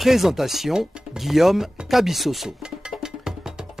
Présentation Guillaume Cabissoso.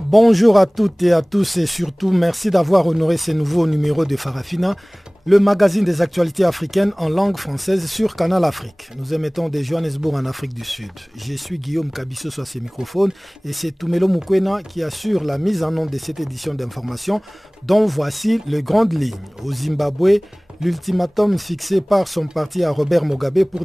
Bonjour à toutes et à tous et surtout merci d'avoir honoré ce nouveau numéro de Farafina, le magazine des actualités africaines en langue française sur Canal Afrique. Nous émettons de Johannesburg en Afrique du Sud. Je suis Guillaume Cabissoso à ces microphones et c'est Tumelo Mukwena qui assure la mise en nom de cette édition d'information dont voici les grandes lignes. Au Zimbabwe, l'ultimatum fixé par son parti à Robert Mugabe pour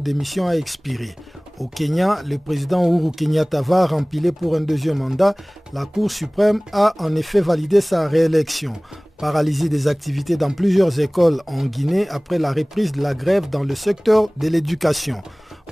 démission a expiré. Au Kenya, le président Uhuru Kenyatta va rempiler pour un deuxième mandat. La Cour suprême a en effet validé sa réélection. Paralysie des activités dans plusieurs écoles en Guinée après la reprise de la grève dans le secteur de l'éducation.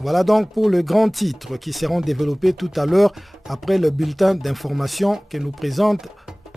Voilà donc pour le grand titre qui seront développés tout à l'heure après le bulletin d'information que nous présente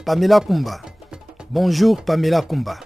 Pamela Kumba. Bonjour Pamela Kumba.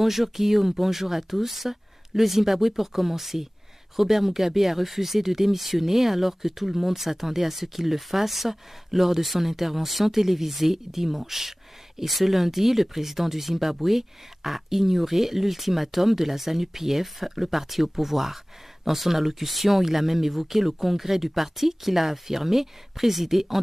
Bonjour Guillaume, bonjour à tous. Le Zimbabwe pour commencer. Robert Mugabe a refusé de démissionner alors que tout le monde s'attendait à ce qu'il le fasse lors de son intervention télévisée dimanche. Et ce lundi, le président du Zimbabwe a ignoré l'ultimatum de la ZANU-PF, le parti au pouvoir. Dans son allocution, il a même évoqué le congrès du parti qu'il a affirmé présider en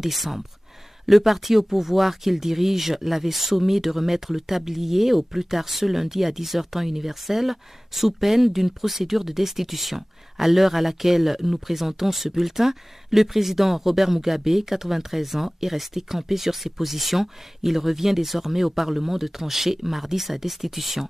décembre. Le parti au pouvoir qu'il dirige l'avait sommé de remettre le tablier au plus tard ce lundi à 10h temps universel, sous peine d'une procédure de destitution. À l'heure à laquelle nous présentons ce bulletin, le président Robert Mugabe, 93 ans, est resté campé sur ses positions. Il revient désormais au Parlement de trancher mardi sa destitution.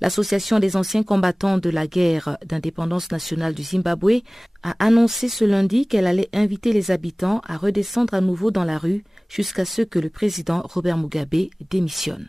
L'Association des anciens combattants de la guerre d'indépendance nationale du Zimbabwe a annoncé ce lundi qu'elle allait inviter les habitants à redescendre à nouveau dans la rue jusqu'à ce que le président Robert Mugabe démissionne.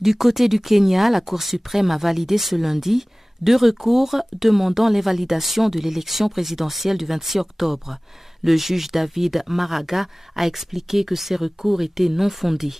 Du côté du Kenya, la Cour suprême a validé ce lundi deux recours demandant l'invalidation de l'élection présidentielle du 26 octobre. Le juge David Maraga a expliqué que ces recours étaient non fondés.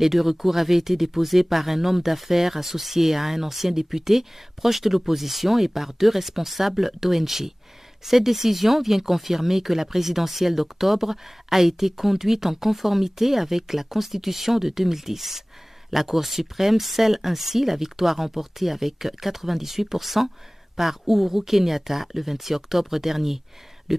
Les deux recours avaient été déposés par un homme d'affaires associé à un ancien député proche de l'opposition et par deux responsables d'ONG. Cette décision vient confirmer que la présidentielle d'octobre a été conduite en conformité avec la Constitution de 2010. La Cour suprême scelle ainsi la victoire remportée avec 98% par Uhuru Kenyatta le 26 octobre dernier. Le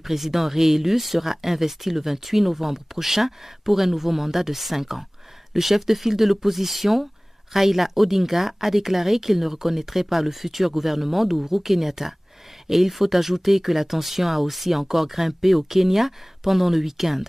président réélu sera investi le 28 novembre prochain pour un nouveau mandat de cinq ans. Le chef de file de l'opposition, Raila Odinga, a déclaré qu'il ne reconnaîtrait pas le futur gouvernement d'Uhuru Kenyatta. Et il faut ajouter que la tension a aussi encore grimpé au Kenya pendant le week-end.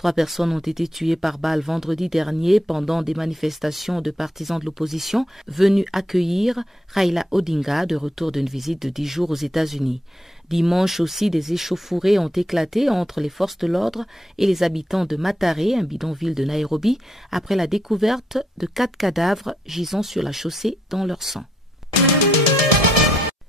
Trois personnes ont été tuées par balle vendredi dernier pendant des manifestations de partisans de l'opposition venus accueillir Raila Odinga de retour d'une visite de dix jours aux États-Unis. Dimanche aussi, des échauffourées ont éclaté entre les forces de l'ordre et les habitants de Matare, un bidonville de Nairobi, après la découverte de quatre cadavres gisant sur la chaussée dans leur sang.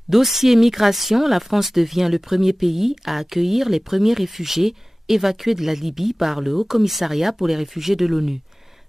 Dossier migration, la France devient le premier pays à accueillir les premiers réfugiés évacués de la Libye par le Haut Commissariat pour les réfugiés de l'ONU.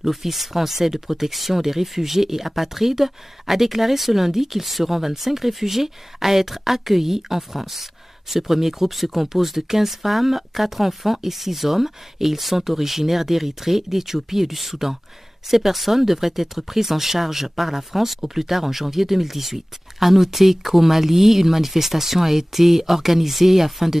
L'Office français de protection des réfugiés et apatrides a déclaré ce lundi qu'ils seront 25 réfugiés à être accueillis en France. Ce premier groupe se compose de 15 femmes, 4 enfants et 6 hommes et ils sont originaires d'Érythrée, d'Éthiopie et du Soudan. Ces personnes devraient être prises en charge par la France au plus tard en janvier 2018. À noter qu'au Mali, une manifestation a été organisée afin de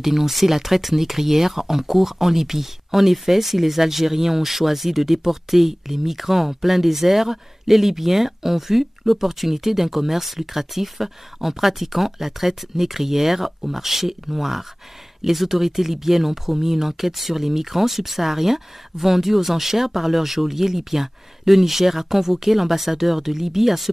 dénoncer la traite négrière en cours en Libye. En effet, si les Algériens ont choisi de déporter les migrants en plein désert, les Libyens ont vu l'opportunité d'un commerce lucratif en pratiquant la traite négrière au marché noir. Les autorités libyennes ont promis une enquête sur les migrants subsahariens vendus aux enchères par leurs geôliers libyens. Le Niger a convoqué l'ambassadeur de Libye à ce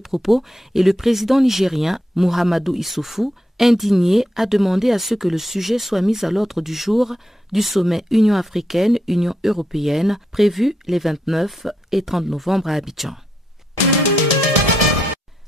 propos et le président nigérien, Muhammadu Issoufou, indigné, a demandé à ce que le sujet soit mis à l'ordre du jour du sommet Union africaine-Union européenne prévu les 29 et 30 novembre à Abidjan.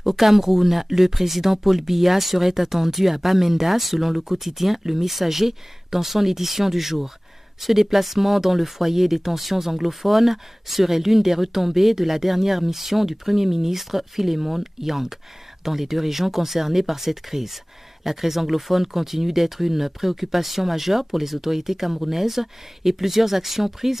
Au Cameroun, le président Paul Biya serait attendu à Bamenda selon le quotidien Le Messager dans son édition du jour. Ce déplacement dans le foyer des tensions anglophones serait l'une des retombées de la dernière mission du Premier ministre Philemon Yang dans les deux régions concernées par cette crise. La crise anglophone continue d'être une préoccupation majeure pour les autorités camerounaises et plusieurs actions prises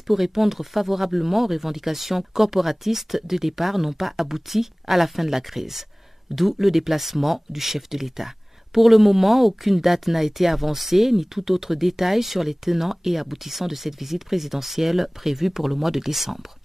pour répondre favorablement aux revendications corporatistes de départ n'ont pas abouti à la fin de la crise. D'où le déplacement du chef de l'État. Pour le moment, aucune date n'a été avancée, ni tout autre détail sur les tenants et aboutissants de cette visite présidentielle prévue pour le mois de décembre.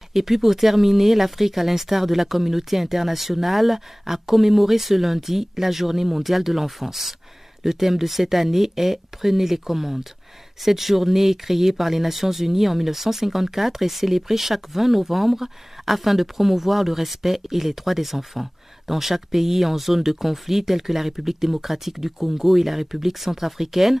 Et puis pour terminer, l'Afrique, à l'instar de la communauté internationale, a commémoré ce lundi la journée mondiale de l'enfance. Le thème de cette année est Prenez les commandes. Cette journée, créée par les Nations Unies en 1954, est célébrée chaque 20 novembre afin de promouvoir le respect et les droits des enfants. Dans chaque pays en zone de conflit, tel que la République démocratique du Congo et la République centrafricaine,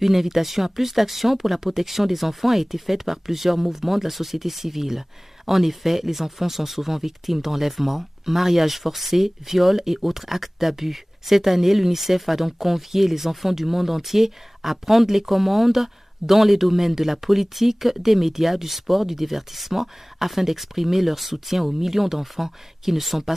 une invitation à plus d'action pour la protection des enfants a été faite par plusieurs mouvements de la société civile. En effet, les enfants sont souvent victimes d'enlèvements, mariages forcés, viols et autres actes d'abus. Cette année, l'UNICEF a donc convié les enfants du monde entier à prendre les commandes dans les domaines de la politique, des médias, du sport, du divertissement, afin d'exprimer leur soutien aux millions d'enfants qui ne sont pas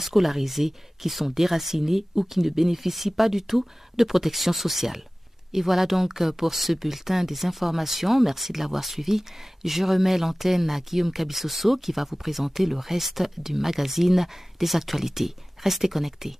scolarisés, qui sont déracinés ou qui ne bénéficient pas du tout de protection sociale. Et voilà donc pour ce bulletin des informations. Merci de l'avoir suivi. Je remets l'antenne à Guillaume Cabissoso qui va vous présenter le reste du magazine des actualités. Restez connectés.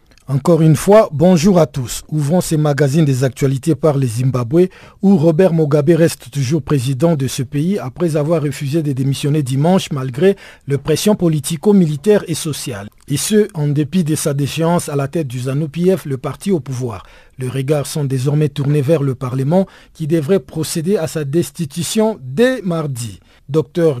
Encore une fois, bonjour à tous. Ouvrons ces magazines des actualités par les Zimbabwe, où Robert Mugabe reste toujours président de ce pays après avoir refusé de démissionner dimanche malgré les pressions politico-militaires et sociales. Et ce, en dépit de sa déchéance à la tête du ZANU-PF, le parti au pouvoir. Les regards sont désormais tournés vers le Parlement qui devrait procéder à sa destitution dès mardi. Docteur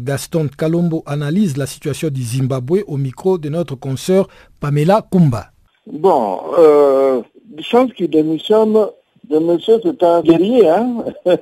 Gaston Kalombo analyse la situation du Zimbabwe au micro de notre consoeur Pamela Kumba. Bon, euh, chance qu'il démissionne, de monsieur c'est un guerrier, hein?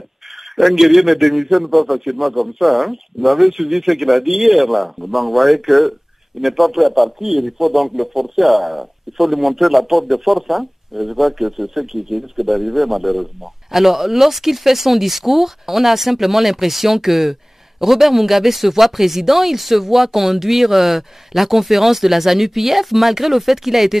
Un guerrier ne démissionne pas facilement comme ça, hein? Vous avez suivi ce qu'il a dit hier, là. Donc, vous voyez que il n'est pas prêt à partir, il faut donc le forcer à... Il faut lui montrer la porte de force, hein? Je crois que c'est ce qui risque d'arriver malheureusement. Alors, lorsqu'il fait son discours, on a simplement l'impression que Robert Mugabe se voit président, il se voit conduire euh, la conférence de la ZANU-PF malgré le fait qu'il a été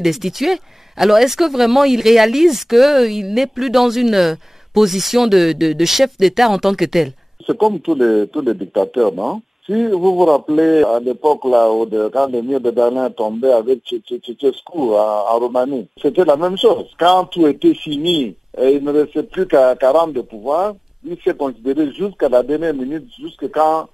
destitué. Alors est-ce que vraiment il réalise qu'il n'est plus dans une euh, position de, chef d'État en tant que tel? C'est comme tous les, dictateurs, non? Si vous vous rappelez à l'époque là où quand le mur de Berlin tombait avec Ceausescu en, Roumanie, c'était la même chose. Quand tout était fini il ne restait plus qu'à 40 de pouvoir, il s'est considéré jusqu'à la dernière minute, jusqu'à quand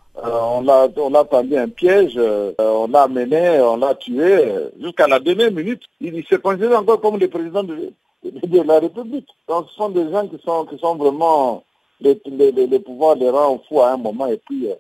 euh, on l'a on l'a tendu un piège, euh, on l'a amené, on l'a tué, jusqu'à la dernière minute. Il, s'est considéré encore comme le président de, la République. Donc ce sont des gens qui sont qui sont vraiment les, les, les pouvoirs les rend fous à un moment et puis euh,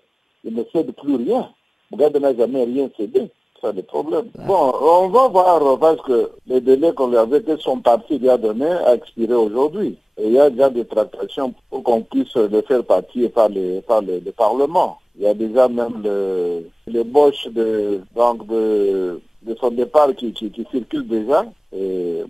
ils ne cèdent plus rien. Mugabe n'a jamais rien cédé. C'est le problème. Bon, on va voir parce que les délais qu'on lui avait été son parti lui a donné a expiré aujourd'hui. Il y a déjà des tractations pour qu'on puisse le faire partir par, les, par le, Parlement. Il y a déjà même le, l'ébauche de, donc de, de son départ qui, qui, circule déjà.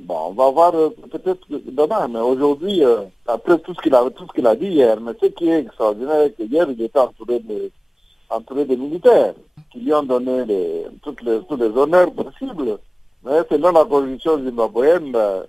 Bon, on va voir euh, peut-être demain, mais aujourd'hui, euh, après tout ce qu'il a tout a dit hier, mais ce qui est extraordinaire, c'est que hier il était entouré de entouré de militaires qui lui ont donné les, toutes les, tous les honneurs possibles. Mais selon la constitution zimbabwéenne, euh,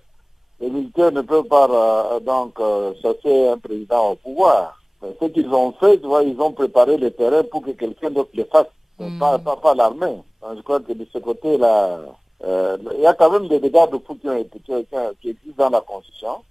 les militaires ne peuvent pas euh, donc euh, chasser un président au pouvoir. ce qu'ils ont fait, tu vois, ils ont préparé le terrain pour que quelqu'un d'autre le fasse, hmm. pas, pas, l'armée. je crois que de ce côté-là, euh, il y a quand même des dégâts de fou qui, existent dans la Constitution.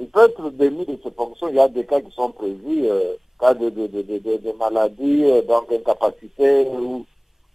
Il peut être démis de ses fonctions. Il y a des cas qui sont prévus, euh, cas de, de, de, de maladies, euh, donc incapacité, ou,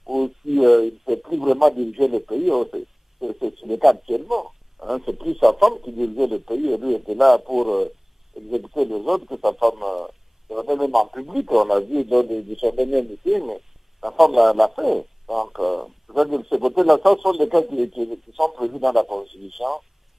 ou si il ne sait plus vraiment diriger le pays. Oh, c'est le cas actuellement. Hein, c'est plus sa femme qui dirigeait le pays et lui était là pour exécuter les autres que sa femme, même en public, on a vu dans des, son dernier meeting, sa femme l'a fait. Donc, euh, de ce côté-là, ça sont des cas qui, sont prévus dans la Constitution.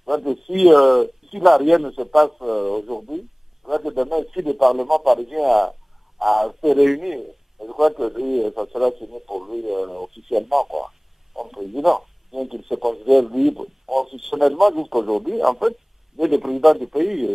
Que si, euh, si là, rien ne se passe euh, aujourd'hui, que demain, si le Parlement parvient à, à se réunir, je crois que lui, ça sera fini pour lui euh, officiellement, quoi, comme président. Bien qu'il se considère libre constitutionnellement jusqu'aujourd'hui, en fait, il est le président du pays.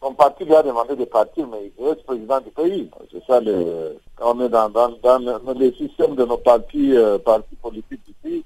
son parti lui a demandé de partir, mais il est président du pays. C'est ça le, on est dans, dans, dans le système de nos partis, euh, partis politiques ici,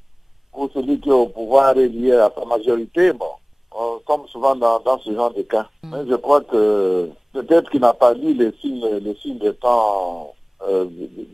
où celui qui est au pouvoir est lié à sa majorité, bon, on tombe souvent dans, dans ce genre de cas. Mm. Mais je crois que peut-être qu'il n'a pas lu les signes, les signes de temps euh,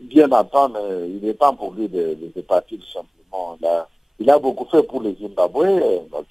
bien à temps, mais il est temps pour lui de, de, partir tout simplement. Là. Il a beaucoup fait pour les Zimbabwe,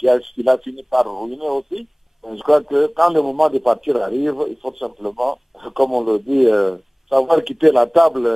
il a, il a fini par ruiner aussi. Je crois que quand le moment de partir arrive, il faut simplement, comme on le dit, euh, savoir quitter la table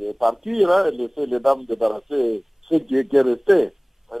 et, partir, hein, laisser les dames débarrasser ce qui est, resté.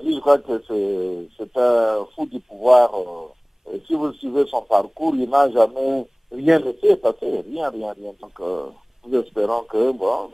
je crois que c'est un fou du pouvoir. Euh, si vous suivez son parcours, il n'a jamais rien laissé passer, rien, rien, rien. Donc, euh, nous espérons que, bon,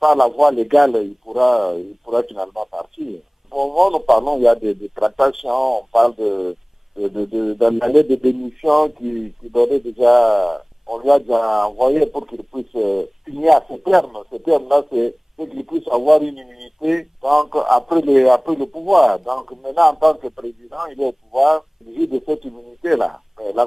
par la voie légale, il pourra, il pourra finalement partir. Moment nous parlons, il y a des, tractations, on parle de, de, de, de, démission qui, qui déjà on lui a déjà envoyé pour qu'il puisse euh, signer à ce terme. Ce terme-là, c'est qu'il puisse avoir une immunité donc, après, le, après le pouvoir. Donc maintenant, en tant que président, il est au pouvoir, il de cette immunité-là. La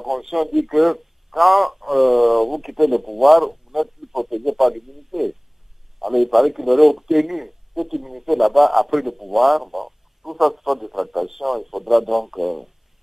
Constitution dit que quand euh, vous quittez le pouvoir, vous n'êtes plus protégé par l'immunité. Alors il paraît qu'il aurait obtenu cette immunité là-bas après le pouvoir. Bon, tout ça, ce sont des tractations. Il faudra donc euh,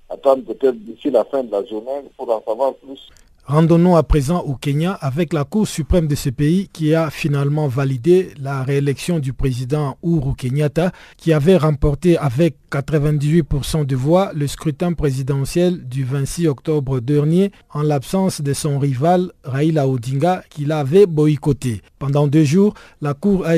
attendre peut-être d'ici la fin de la journée pour en savoir plus. Rendons-nous à présent au Kenya avec la Cour suprême de ce pays qui a finalement validé la réélection du président Uhuru Kenyatta qui avait remporté avec 98% de voix le scrutin présidentiel du 26 octobre dernier en l'absence de son rival Raila Odinga qui l'avait boycotté. Pendant deux jours, la Cour a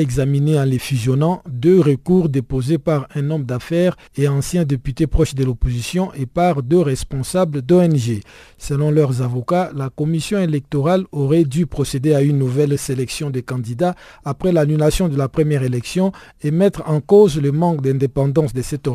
examiné en les fusionnant deux recours déposés par un homme d'affaires et ancien député proche de l'opposition et par deux responsables d'ONG. Selon leurs avocats, la commission électorale aurait dû procéder à une nouvelle sélection des candidats après l'annulation de la première élection et mettre en cause le manque d'indépendance de cet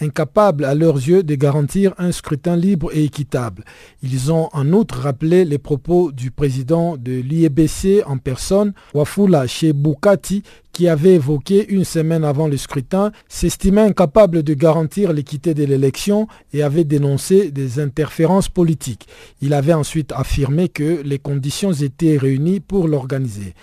incapables à leurs yeux de garantir un scrutin libre et équitable. Ils ont en outre rappelé les propos du président de l'IEBC en personne, Wafula Chebukati, qui avait évoqué une semaine avant le scrutin, s'estimait incapable de garantir l'équité de l'élection et avait dénoncé des interférences politiques. Il avait ensuite affirmé que les conditions étaient réunies pour l'organiser.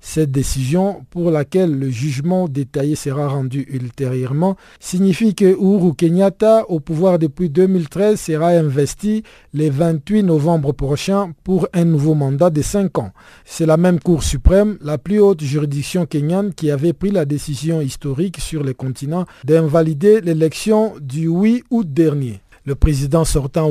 Cette décision, pour laquelle le jugement détaillé sera rendu ultérieurement, signifie que Uhuru Kenyatta, au pouvoir depuis 2013, sera investi le 28 novembre prochain pour un nouveau mandat de 5 ans. C'est la même Cour suprême, la plus haute juridiction kenyane, qui avait pris la décision historique sur le continent d'invalider l'élection du 8 août dernier. Le président sortant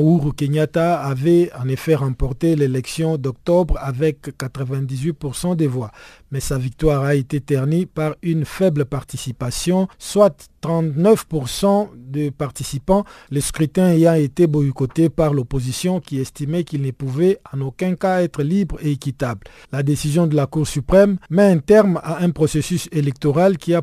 Uhuru Kenyatta avait en effet remporté l'élection d'octobre avec 98% des voix mais sa victoire a été ternie par une faible participation, soit 39% de participants, le scrutin ayant été boycotté par l'opposition qui estimait qu'il ne pouvait en aucun cas être libre et équitable. La décision de la Cour suprême met un terme à un processus électoral qui a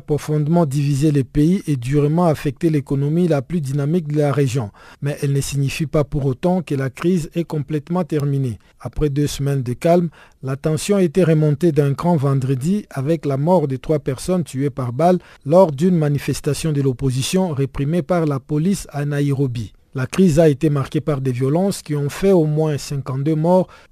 profondément divisé le pays et durement affecté l'économie la plus dynamique de la région. Mais elle ne signifie pas pour autant que la crise est complètement terminée. Après deux semaines de calme, la tension était remontée d'un cran vendredi avec la mort de trois personnes tuées par balle lors d'une manifestation de l'opposition réprimée par la police à Nairobi. La crise a été marquée par des violences qui ont fait au moins 52 morts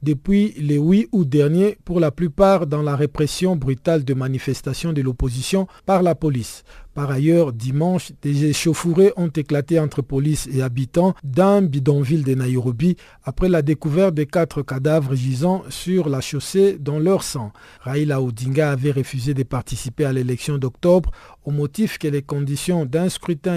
depuis le 8 août dernier, pour la plupart dans la répression brutale de manifestations de l'opposition par la police. Par ailleurs, dimanche, des échauffourées ont éclaté entre police et habitants d'un bidonville de Nairobi après la découverte de quatre cadavres gisant sur la chaussée dans leur sang. Raila Odinga avait refusé de participer à l'élection d'octobre au motif que les conditions d'un scrutin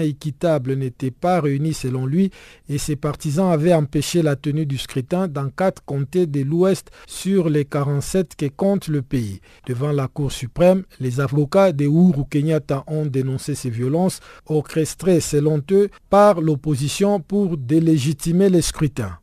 équitable n'étaient pas réunies selon lui et ses partisans avaient empêché la tenue du scrutin dans quatre comtés de l'Ouest sur les 47 que compte le pays. Devant la Cour suprême, les avocats de Uhuru Kenyatta ont dénoncé ces violences orchestrées selon eux par l'opposition pour délégitimer les scrutins.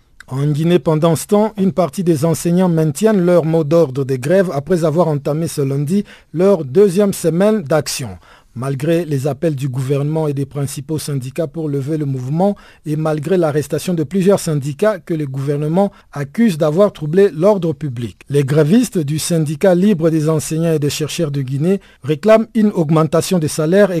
En Guinée, pendant ce temps, une partie des enseignants maintiennent leur mot d'ordre de grève après avoir entamé ce lundi leur deuxième semaine d'action. Malgré les appels du gouvernement et des principaux syndicats pour lever le mouvement et malgré l'arrestation de plusieurs syndicats que le gouvernement accuse d'avoir troublé l'ordre public, les grévistes du syndicat libre des enseignants et des chercheurs de Guinée réclament une augmentation des salaires et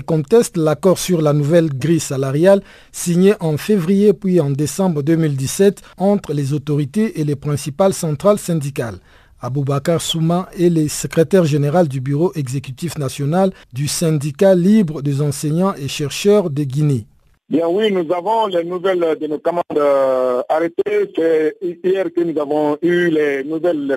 contestent l'accord sur la nouvelle grille salariale signé en février puis en décembre 2017 entre les autorités et les principales centrales syndicales. Aboubakar Souma est le secrétaire général du bureau exécutif national du syndicat libre des enseignants et chercheurs de Guinée. Bien oui, nous avons les nouvelles de nos commandes euh, arrêtées. C'est hier que nous avons eu les nouvelles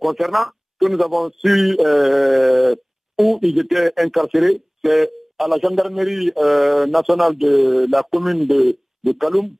concernant, que nous avons su euh, où ils étaient incarcérés. C'est à la gendarmerie euh, nationale de la commune de, Kaloum,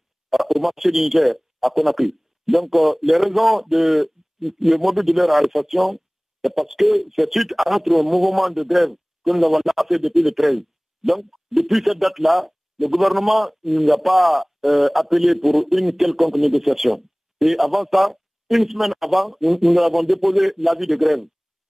au marché du Niger, à Conakry. Donc les raisons de le mobile de leur arrestation, c'est parce que c'est suite à notre mouvement de grève que nous avons lancé depuis le 13. Donc, depuis cette date-là, le gouvernement ne nous a pas euh, appelé pour une quelconque négociation. Et avant ça, une semaine avant, nous, avons déposé l'avis de grève.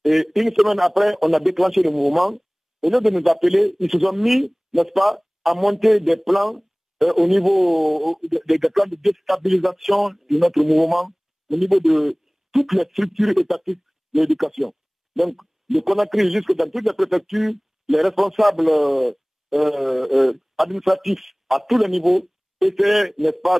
Et une semaine après, on a déclenché le mouvement. Au lieu de nous appeler, ils se sont mis, n'est-ce pas, à monter des plans euh, au niveau des plans de déstabilisation de notre mouvement, au niveau de, toutes les structures étatiques de l'éducation. Donc, le Conakry, jusque dans toutes les préfectures, les responsables euh, euh, administratifs à tous les niveaux essaient, n'est-ce pas,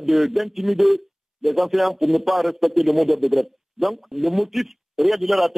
d'intimider les enseignants pour ne pas respecter le modèle de grève. Donc, le motif réel de leur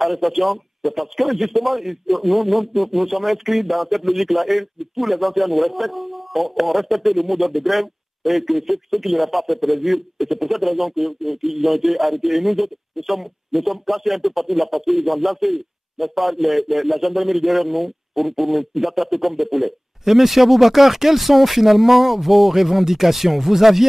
arrestation, c'est parce que justement, nous, sommes inscrits dans cette logique-là et tous les enseignants nous respectent, ont, respecté le modèle de grève et que ce, qui leur a pas fait plaisir, et c'est pour cette raison qu'ils ont été arrêtés. Et nous autres, nous sommes, nous sommes cachés un peu partout là parce qu'ils ont lancé, n'est-ce pas, la gendarmerie derrière nous pour, pour nous attraper comme des poulets. Et M. Aboubakar, quelles sont finalement vos revendications? Vous aviez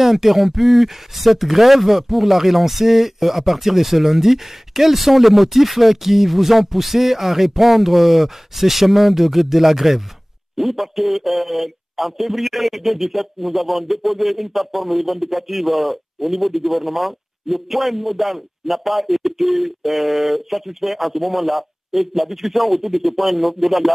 interrompu cette grève pour la relancer euh, à partir de ce lundi. Quels sont les motifs qui vous ont poussé à reprendre euh, ces chemins de, de la grève? Oui, parce que euh, en février 2017, nous avons déposé une plateforme revendicative euh, au niveau du gouvernement. Le point modal n'a pas été euh, satisfait en ce moment-là. Et la discussion autour de ce point modal-là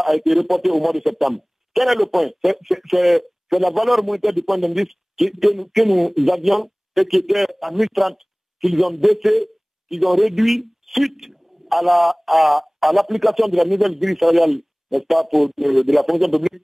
a été reportée au mois de septembre. Quel est le point? C'est la valeur monétaire du point d'indice que, nous avions et qui était à 1030, qu'ils ont baissé, qu'ils ont réduit suite à l'application de la nouvelle grille salariale, n'est-ce pas, pour, de la fonction publique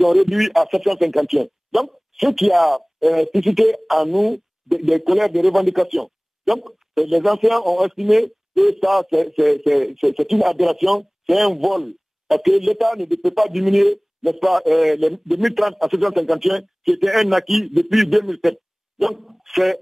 ont réduit à 751. Donc, ce qui a euh, suscité à nous des, colères de revendication. Donc, euh, les anciens ont estimé que ça, c'est une aberration, c'est un vol. Parce que l'État ne peut pas diminuer, n'est-ce pas, euh, de 2030 à 751, qui était un acquis depuis 2007. Donc, c'est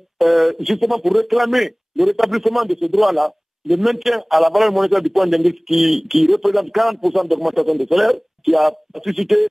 justement pour réclamer le rétablissement de ce droit-là, le maintien à la valeur monétaire du point d'indice qui, qui représente 40% d'augmentation de salaire, qui a suscité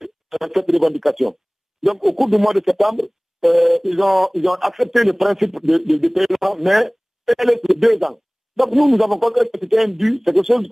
cette revendication. Donc, au cours du mois de septembre, euh, ils, ont, accepté le principe de, de, paiement, mais elle est pour deux ans. Donc, nous, nous avons compris que c'était un dû, c'est quelque chose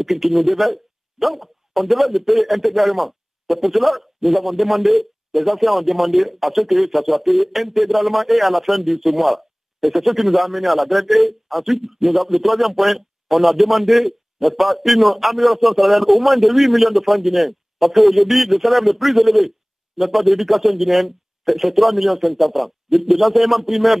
qui nous devait. Donc, on devait le payer intégralement. C'est pour cela nous avons demandé, les anciens ont demandé à ce que ça soit payé intégralement et à la fin de ce mois. Et c'est ce qui nous a amené à la grève. Et ensuite, le troisième point, on a demandé, n'est-ce pas, une amélioration salariale au moins de 8 millions de francs guinéens. Parce qu'aujourd'hui, le salaire le plus élevé, n'est-ce pas, de l'éducation guinéenne, c'est 3 millions 500 francs. De, l'enseignement primaire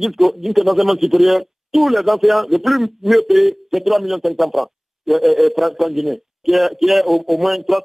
jusqu'au l'enseignement supérieur, tous les enseignants, le plus mieux payé, c'est 3 millions 500 francs, euh, euh, euh, francs guinéens, qui est, qui est au, moins 300,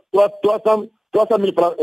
300 000 francs,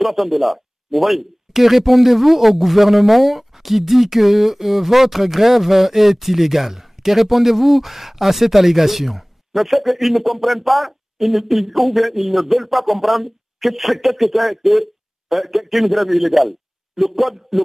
300 dollars. Vous voyez? Que répondez-vous au gouvernement qui dit que votre grève est illégale? Que répondez-vous à cette allégation? Mais c'est qu'ils ne comprennent pas ils ne, ou bien ils ne veulent pas comprendre qu'est-ce que c'est euh, qu'une grève illégale. Le code, le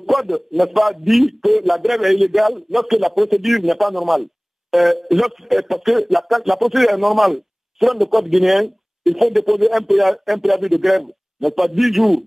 n'est-ce pas, dit que la grève est illégale lorsque la procédure n'est pas normale. Euh, euh, parce que la, procédure est normale. Selon le code guinéen, il faut déposer un, préavis de grève, n'est-ce pas, dix jours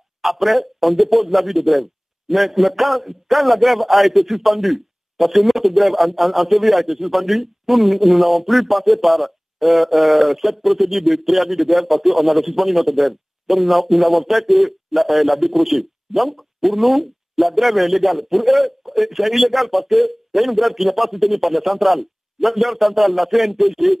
après, on dépose l'avis de grève. Mais, quand, la grève a été suspendue, parce que notre grève en, en, a été suspendue, nous n'avons plus passé par euh, euh, cette procédure de préavis de grève parce qu'on avait suspendu notre grève. Donc nous n'avons fait que la, euh, la, décrocher. Donc pour nous, la grève est légale. Pour eux, c'est illégal parce que c'est une grève qui n'est pas soutenue par les centrales. Leur, centrale, la CNTG,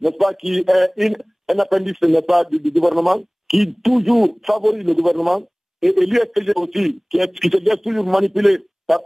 n'est-ce pas, qui est un appendice, n'est pas, du, gouvernement, qui toujours favorise le gouvernement, et, et aussi, qui, se laisse toujours manipuler par,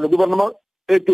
le gouvernement, et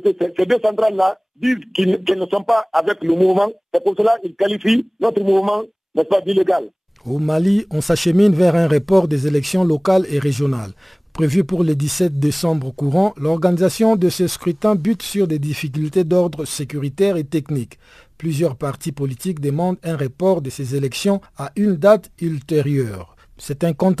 ces deux centrales-là disent qu'elles ne sont pas avec le mouvement. C'est pour cela qu'ils qualifient notre mouvement, n'est-ce pas, d'illégal. Au Mali, on s'achemine vers un report des élections locales et régionales. Prévu pour le 17 décembre courant, l'organisation de ce scrutin bute sur des difficultés d'ordre sécuritaire et technique. Plusieurs partis politiques demandent un report de ces élections à une date ultérieure. C'est un compte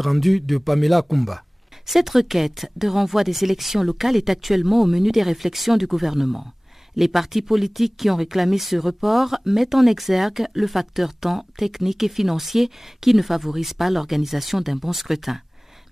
rendu de Pamela Kumba. Cette requête de renvoi des élections locales est actuellement au menu des réflexions du gouvernement. Les partis politiques qui ont réclamé ce report mettent en exergue le facteur temps technique et financier qui ne favorise pas l'organisation d'un bon scrutin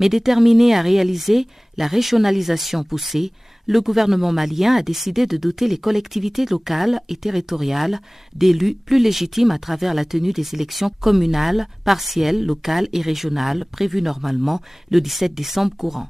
mais déterminé à réaliser la régionalisation poussée, le gouvernement malien a décidé de doter les collectivités locales et territoriales d'élus plus légitimes à travers la tenue des élections communales, partielles, locales et régionales prévues normalement le 17 décembre courant.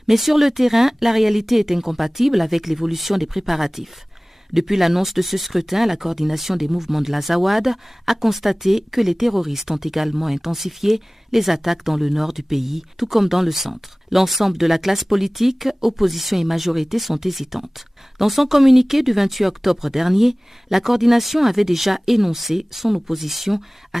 Mais sur le terrain, la réalité est incompatible avec l'évolution des préparatifs. Depuis l'annonce de ce scrutin, la coordination des mouvements de la Zawad a constaté que les terroristes ont également intensifié les attaques dans le nord du pays, tout comme dans le centre. L'ensemble de la classe politique, opposition et majorité sont hésitantes. Dans son communiqué du 28 octobre dernier, la coordination avait déjà énoncé son opposition à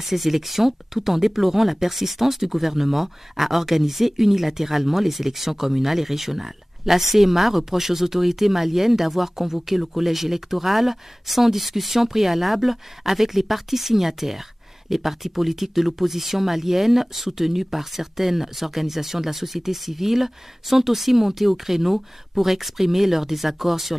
ces élections tout en déplorant la persistance du gouvernement à organiser unilatéralement les élections communales et régionales. La CMA reproche aux autorités maliennes d'avoir convoqué le collège électoral sans discussion préalable avec les partis signataires. Les partis politiques de l'opposition malienne, soutenus par certaines organisations de la société civile, sont aussi montés au créneau pour exprimer leur désaccord sur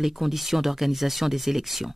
les conditions d'organisation des élections.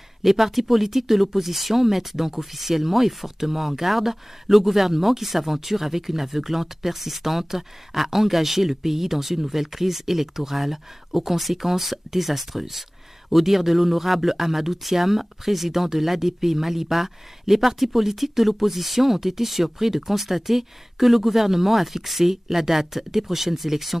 Les partis politiques de l'opposition mettent donc officiellement et fortement en garde le gouvernement qui s'aventure avec une aveuglante persistante à engager le pays dans une nouvelle crise électorale aux conséquences désastreuses. Au dire de l'honorable Amadou Thiam, président de l'ADP Maliba, les partis politiques de l'opposition ont été surpris de constater que le gouvernement a fixé la date des prochaines élections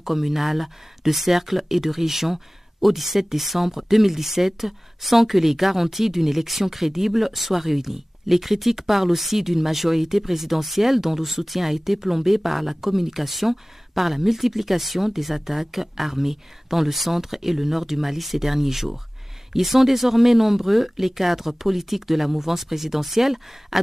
communales de cercle et de région au 17 décembre 2017 sans que les garanties d'une élection crédible soient réunies. Les critiques parlent aussi d'une majorité présidentielle dont le soutien a été plombé par la communication, par la multiplication des attaques armées dans le centre et le nord du Mali ces derniers jours. Ils sont désormais nombreux, les cadres politiques de la mouvance présidentielle, à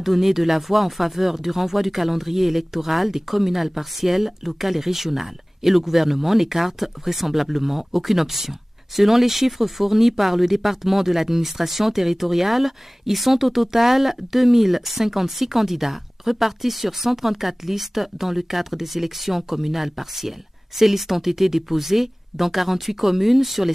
donner de la voix en faveur du renvoi du calendrier électoral des communales partielles, locales et régionales. Et le gouvernement n'écarte vraisemblablement aucune option. Selon les chiffres fournis par le département de l'administration territoriale, ils sont au total 2056 candidats repartis sur 134 listes dans le cadre des élections communales partielles. Ces listes ont été déposées dans 48 communes sur les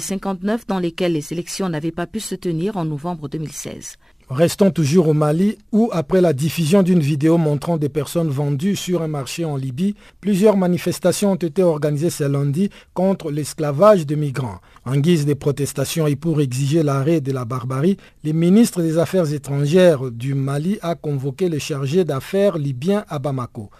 59 dans lesquelles les élections n'avaient pas pu se tenir en novembre 2016. Restons toujours au Mali où, après la diffusion d'une vidéo montrant des personnes vendues sur un marché en Libye, plusieurs manifestations ont été organisées ce lundi contre l'esclavage de migrants. En guise de protestations et pour exiger l'arrêt de la barbarie, le ministre des Affaires étrangères du Mali a convoqué le chargé d'affaires libyen à Bamako,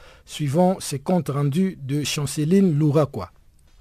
suivant ce compte rendu de Chanceline Louraquois.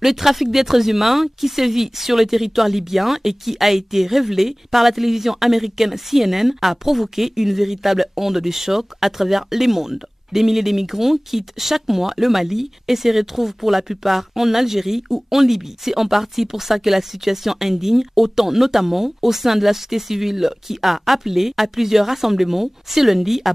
Le trafic d'êtres humains qui sévit sur le territoire libyen et qui a été révélé par la télévision américaine CNN a provoqué une véritable onde de choc à travers les mondes. Des milliers de migrants quittent chaque mois le Mali et se retrouvent pour la plupart en Algérie ou en Libye. C'est en partie pour ça que la situation indigne, autant notamment au sein de la société civile qui a appelé à plusieurs rassemblements ce lundi à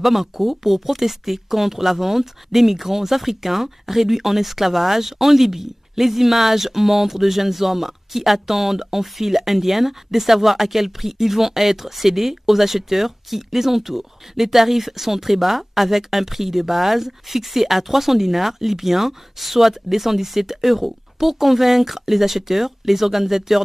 Bamako pour protester contre la vente des migrants africains réduits en esclavage en Libye. Les images montrent de jeunes hommes qui attendent en file indienne de savoir à quel prix ils vont être cédés aux acheteurs qui les entourent. Les tarifs sont très bas avec un prix de base fixé à 300 dinars libyens, soit des 117 euros. Pour convaincre les acheteurs, les organisateurs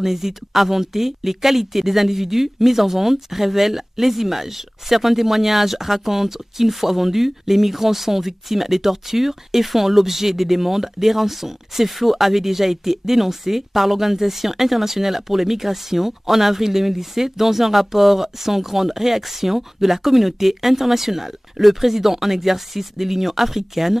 n'hésitent à vanter les qualités des individus mis en vente, révèlent les images. Certains témoignages racontent qu'une fois vendus, les migrants sont victimes des tortures et font l'objet des demandes des rançons. Ces flots avaient déjà été dénoncés par l'Organisation internationale pour les migrations en avril 2017 dans un rapport sans grande réaction de la communauté internationale. Le président en exercice de l'Union africaine,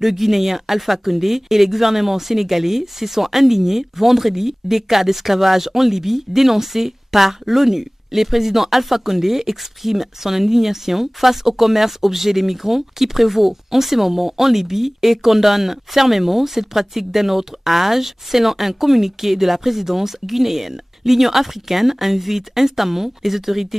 le Guinéen Alpha Condé et les gouvernements sénégalais se sont indignés vendredi des cas d'esclavage en Libye dénoncés par l'ONU. Le président Alpha Condé exprime son indignation face au commerce objet des migrants qui prévaut en ce moment en Libye et condamne fermement cette pratique d'un autre âge selon un communiqué de la présidence guinéenne. L'Union africaine invite instamment les autorités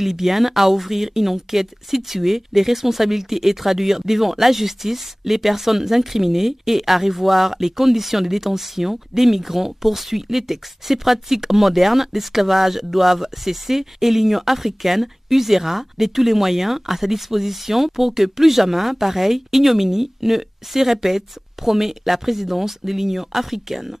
libyennes à ouvrir une enquête située les responsabilités et traduire devant la justice les personnes incriminées et à revoir les conditions de détention des migrants, poursuit les textes. Ces pratiques modernes d'esclavage doivent cesser et l'Union africaine usera de tous les moyens à sa disposition pour que plus jamais pareil ignominie ne se répète promet la présidence de l'Union africaine.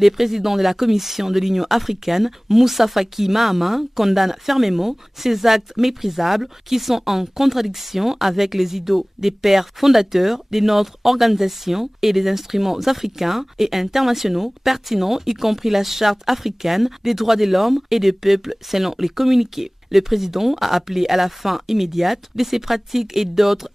Les présidents de la Commission de l'Union africaine, Moussa Faki Mahama, condamnent fermement ces actes méprisables qui sont en contradiction avec les idées des pères fondateurs de notre organisation et des instruments africains et internationaux pertinents, y compris la Charte africaine des droits de l'homme et des peuples selon les communiqués. Le président a appelé à la fin immédiate de ces pratiques et d'autres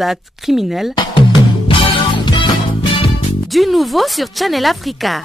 actes criminels du nouveau sur Channel Africa.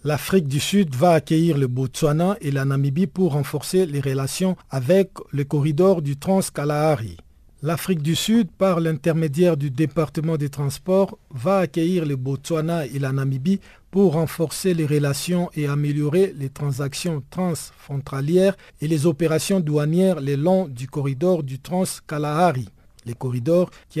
L'Afrique du Sud va accueillir le Botswana et la Namibie pour renforcer les relations avec le corridor du Trans-Kalahari. L'Afrique du Sud, par l'intermédiaire du département des transports, va accueillir le Botswana et la Namibie pour renforcer les relations et améliorer les transactions transfrontalières et les opérations douanières le long du corridor du Trans-Kalahari. Le corridor, qui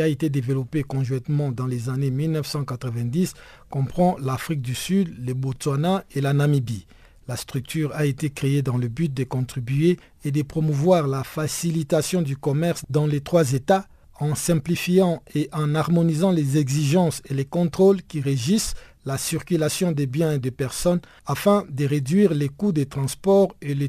a été développé conjointement dans les années 1990, comprend l'Afrique du Sud, le Botswana et la Namibie. La structure a été créée dans le but de contribuer et de promouvoir la facilitation du commerce dans les trois États en simplifiant et en harmonisant les exigences et les contrôles qui régissent la circulation des biens et des personnes afin de réduire les coûts des transports et les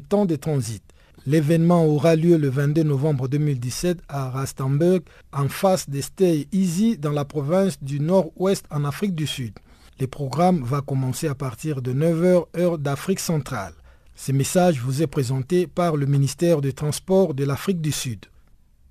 temps de transit. L'événement aura lieu le 22 novembre 2017 à Rastenburg, en face des Stay Easy dans la province du Nord-Ouest en Afrique du Sud. Le programme va commencer à partir de 9h heure d'Afrique centrale. Ce message vous est présenté par le ministère des Transports de l'Afrique du Sud.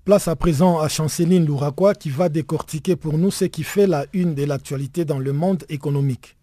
Place à présent à Chanceline Louraquois qui va décortiquer pour nous ce qui fait la une de l'actualité dans le monde économique.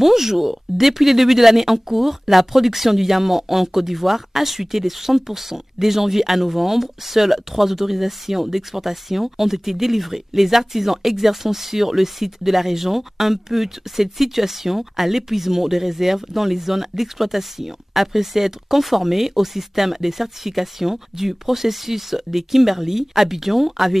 Bonjour. Depuis le début de l'année en cours, la production du diamant en Côte d'Ivoire a chuté de 60%. Dès janvier à novembre, seules trois autorisations d'exportation ont été délivrées. Les artisans exerçant sur le site de la région imputent cette situation à l'épuisement des réserves dans les zones d'exploitation. Après s'être conformé au système de certification du processus des Kimberley, Abidjan avait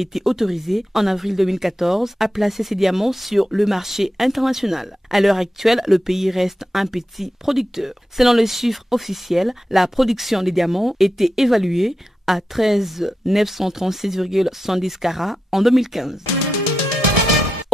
été autorisé en avril 2014 à placer ses diamants sur le marché international. À l'heure actuelle, le pays reste un petit producteur. Selon les chiffres officiels, la production des diamants était évaluée à 13 936,110 carats en 2015.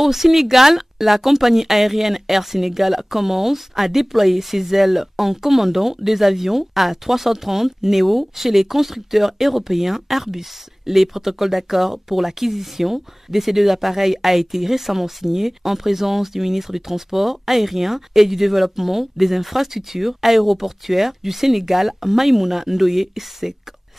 Au Sénégal, la compagnie aérienne Air Sénégal commence à déployer ses ailes en commandant des avions à 330 Neo chez les constructeurs européens Airbus. Les protocoles d'accord pour l'acquisition de ces deux appareils a été récemment signé en présence du ministre du Transport aérien et du développement des infrastructures aéroportuaires du Sénégal, Maïmouna Ndoye Sek.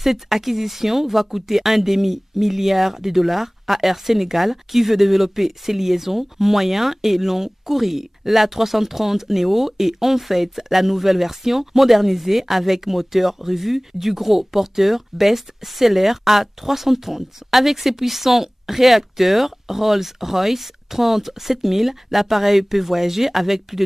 Cette acquisition va coûter un demi-milliard de dollars à Air Sénégal qui veut développer ses liaisons moyen et long courrier. La 330 Neo est en fait la nouvelle version modernisée avec moteur revu du gros porteur Best Seller A330. Avec ses puissants réacteurs Rolls-Royce 37 000, l'appareil peut voyager avec plus de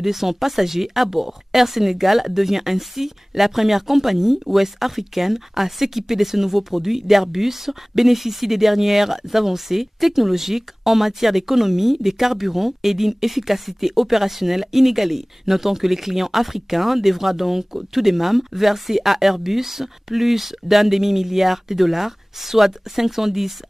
200 passagers à bord. Air Sénégal devient ainsi la première compagnie ouest-africaine à s'équiper de ce nouveau produit d'Airbus, bénéficie des dernières avancées technologiques en matière d'économie des carburants et d'une efficacité opérationnelle inégalée. Notons que les clients africains devront donc tout de même verser à Airbus plus d'un demi-milliard de dollars, soit 510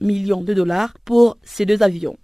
millions de dollars pour ces deux avions.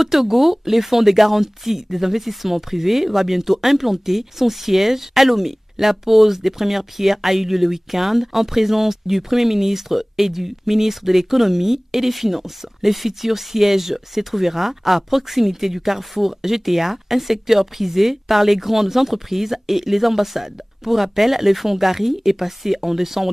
Au Togo, le fonds de garantie des investissements privés va bientôt implanter son siège à Lomé. La pose des premières pierres a eu lieu le week-end en présence du Premier ministre et du ministre de l'économie et des finances. Le futur siège se trouvera à proximité du carrefour GTA, un secteur prisé par les grandes entreprises et les ambassades. Pour rappel, le fonds Gary est passé en décembre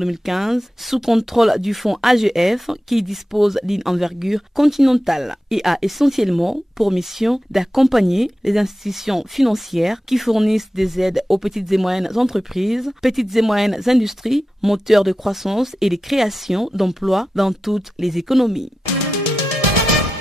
2015 sous contrôle du fonds AGF qui dispose d'une envergure continentale et a essentiellement pour mission d'accompagner les institutions financières qui fournissent des aides aux petites et moyennes entreprises, petites et moyennes industries, moteurs de croissance et de création d'emplois dans toutes les économies.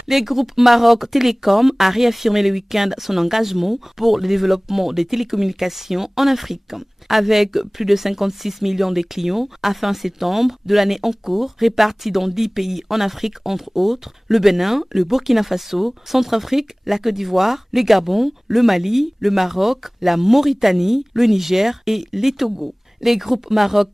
Le groupe Maroc Télécom a réaffirmé le week-end son engagement pour le développement des télécommunications en Afrique. Avec plus de 56 millions de clients à fin septembre de l'année en cours, répartis dans 10 pays en Afrique entre autres, le Bénin, le Burkina Faso, Centrafrique, la Côte d'Ivoire, le Gabon, le Mali, le Maroc, la Mauritanie, le Niger et les Togo. Le groupe Maroc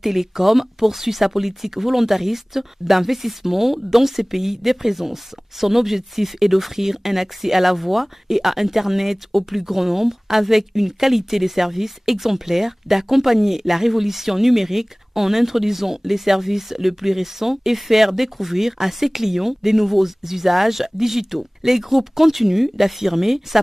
Télécom poursuit sa politique volontariste d'investissement dans ces pays de présence. Son objectif est d'offrir un accès à la voix et à Internet au plus grand nombre avec une qualité de service exemplaire, d'accompagner la révolution numérique en introduisant les services les plus récents et faire découvrir à ses clients des nouveaux usages digitaux. Les groupes continuent d'affirmer sa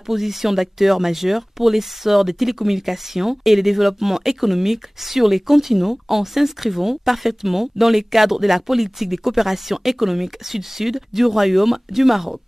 position d'acteur majeur pour l'essor des télécommunications et le développement économique sur les continents en s'inscrivant parfaitement dans les cadres de la politique de coopération économique sud-sud du Royaume du Maroc.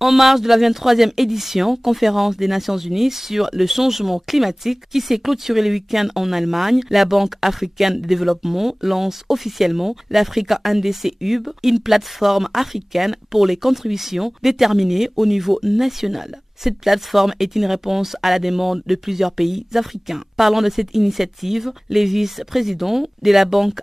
En marge de la 23e édition, conférence des Nations Unies sur le changement climatique qui s'est clôturée le week-end en Allemagne, la Banque africaine de développement lance officiellement l'Africa NDC Hub, une plateforme africaine pour les contributions déterminées au niveau national. Cette plateforme est une réponse à la demande de plusieurs pays africains. Parlant de cette initiative, les vice-présidents de la Banque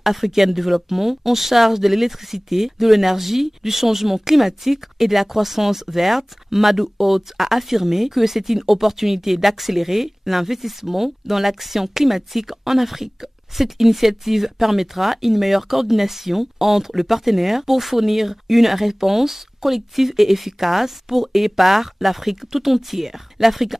africaine de développement en charge de l'électricité, de l'énergie, du changement climatique et de la croissance verte, Madou Haute a affirmé que c'est une opportunité d'accélérer l'investissement dans l'action climatique en Afrique. Cette initiative permettra une meilleure coordination entre le partenaire pour fournir une réponse collective et efficace pour et par l'Afrique tout entière. L'Afrique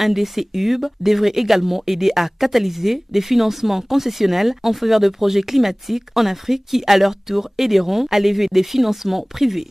NDC Hub devrait également aider à catalyser des financements concessionnels en faveur de projets climatiques en Afrique qui à leur tour aideront à lever des financements privés.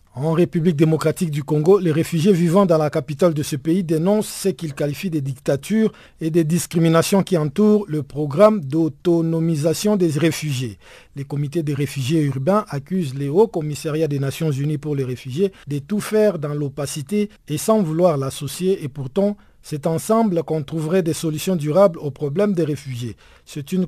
En République démocratique du Congo, les réfugiés vivant dans la capitale de ce pays dénoncent ce qu'ils qualifient de dictatures et des discriminations qui entourent le programme d'autonomisation des réfugiés. Les comités des réfugiés urbains accusent les hauts commissariats des Nations Unies pour les réfugiés de tout faire dans l'opacité et sans vouloir l'associer et pourtant c'est ensemble qu'on trouverait des solutions durables aux problèmes des réfugiés. C'est une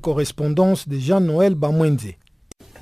correspondance de Jean-Noël Bamwenze.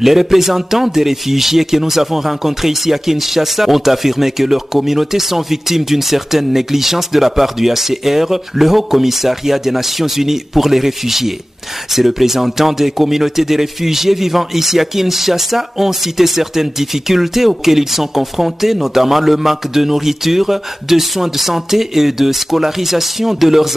Les représentants des réfugiés que nous avons rencontrés ici à Kinshasa ont affirmé que leurs communautés sont victimes d'une certaine négligence de la part du ACR, le Haut Commissariat des Nations Unies pour les réfugiés. Ces représentants des communautés des réfugiés vivant ici à Kinshasa ont cité certaines difficultés auxquelles ils sont confrontés, notamment le manque de nourriture, de soins de santé et de scolarisation de leurs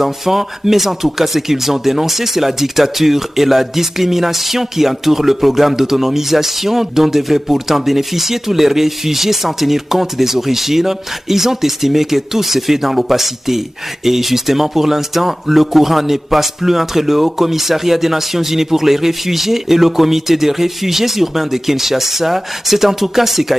enfants. Mais en tout cas, ce qu'ils ont dénoncé, c'est la dictature et la discrimination qui entourent le programme d'autonomisation dont devraient pourtant bénéficier tous les réfugiés sans tenir compte des origines. Ils ont estimé que tout se fait dans l'opacité. Et justement, pour l'instant, le courant ne passe plus entre le haut commissariat des Nations Unies pour les réfugiés et le comité des réfugiés urbains de Kinshasa. C'est en tout cas ce qu'a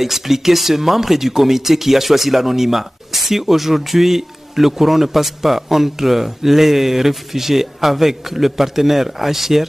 expliqué ce membre du comité qui a choisi l'anonymat. Si aujourd'hui le courant ne passe pas entre les réfugiés avec le partenaire HR,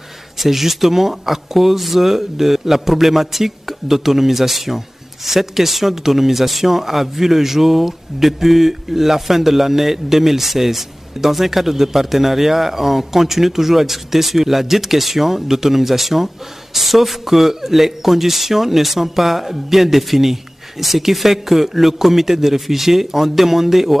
c'est justement à cause de la problématique d'autonomisation. Cette question d'autonomisation a vu le jour depuis la fin de l'année 2016. Dans un cadre de partenariat, on continue toujours à discuter sur la dite question d'autonomisation, sauf que les conditions ne sont pas bien définies. Ce qui fait que le comité des réfugiés ont demandé au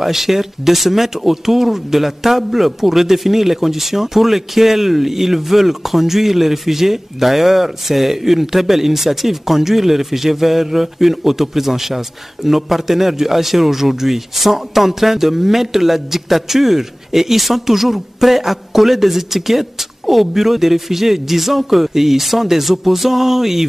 HR de se mettre autour de la table pour redéfinir les conditions pour lesquelles ils veulent conduire les réfugiés. D'ailleurs, c'est une très belle initiative, conduire les réfugiés vers une autoprise en charge. Nos partenaires du HR aujourd'hui sont en train de mettre la dictature et ils sont toujours prêts à coller des étiquettes au bureau des réfugiés disant qu'ils sont des opposants, ils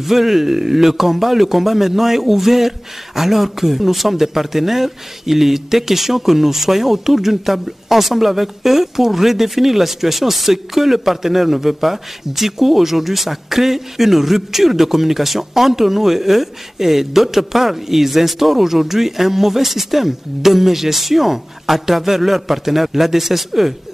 veulent le combat, le combat maintenant est ouvert alors que nous sommes des partenaires, il était question que nous soyons autour d'une table ensemble avec eux pour redéfinir la situation, ce que le partenaire ne veut pas. Du coup, aujourd'hui, ça crée une rupture de communication entre nous et eux et d'autre part, ils instaurent aujourd'hui un mauvais système de gestion à travers leur partenaire, la DSSE.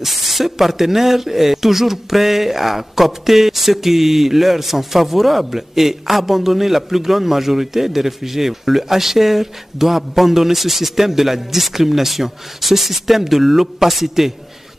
Ce partenaire est toujours prêt à copter ceux qui leur sont favorables et abandonner la plus grande majorité des réfugiés. Le HR doit abandonner ce système de la discrimination, ce système de l'opacité.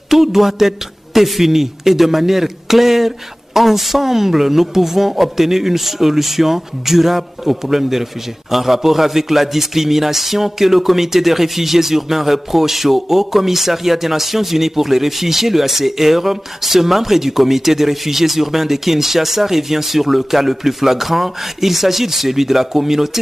Tout doit être défini et de manière claire ensemble, nous pouvons obtenir une solution durable au problème des réfugiés. En rapport avec la discrimination que le comité des réfugiés urbains reproche au Haut Commissariat des Nations Unies pour les réfugiés, le ACR, ce membre du comité des réfugiés urbains de Kinshasa revient sur le cas le plus flagrant. Il s'agit de celui de la communauté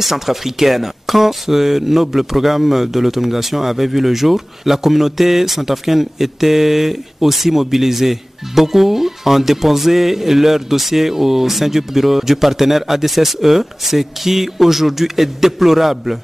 centrafricaine. Quand ce noble programme de l'autonomisation avait vu le jour, la communauté centrafricaine était aussi mobilisée. Beaucoup ont déposé leur dossier au sein du bureau du partenaire ADSSE, ce qui aujourd'hui est déplorable.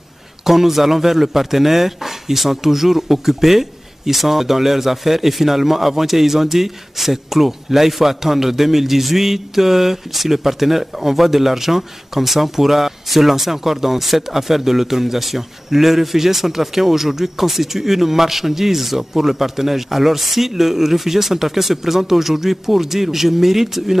Quand nous allons vers le partenaire, ils sont toujours occupés ils sont dans leurs affaires et finalement avant-hier ils ont dit c'est clos. Là il faut attendre 2018 euh, si le partenaire envoie de l'argent comme ça on pourra se lancer encore dans cette affaire de l'autonomisation. Les réfugiés centrafricains aujourd'hui constituent une marchandise pour le partenaire. Alors si le réfugié centrafricain se présente aujourd'hui pour dire je mérite une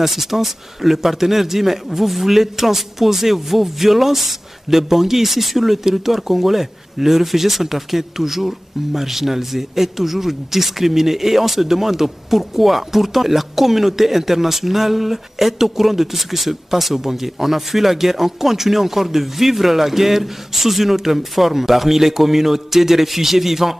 assistance, le partenaire dit mais vous voulez transposer vos violences de Bangui ici sur le territoire congolais. Le réfugié centrafricain est toujours marginalisé, est toujours discriminé et on se demande pourquoi. Pourtant, la communauté internationale est au courant de tout ce qui se passe au Bangui. On a fui la guerre, on continue encore de vivre la guerre sous une autre forme. Parmi les communautés de réfugiés vivant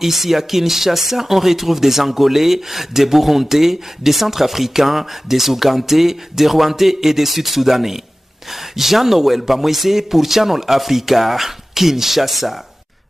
ici à Kinshasa, on retrouve des Angolais, des Burundais, des Centrafricains, des Ougandais, des Rwandais et des Sud-Soudanais. Jean-Noël pour Channel Africa, Kinshasa.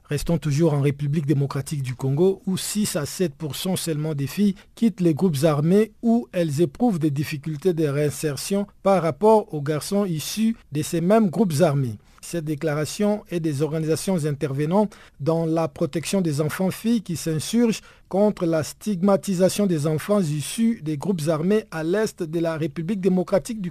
Restons toujours en République démocratique du Congo où 6 à 7% seulement des filles quittent les groupes armés où elles éprouvent des difficultés de réinsertion par rapport aux garçons issus de ces mêmes groupes armés. Cette déclaration est des organisations intervenant dans la protection des enfants-filles qui s'insurgent contre la stigmatisation des enfants issus des groupes armés à l'est de la République démocratique du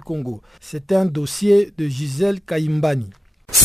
Congo. C'est un dossier de Gisèle Kaimbani.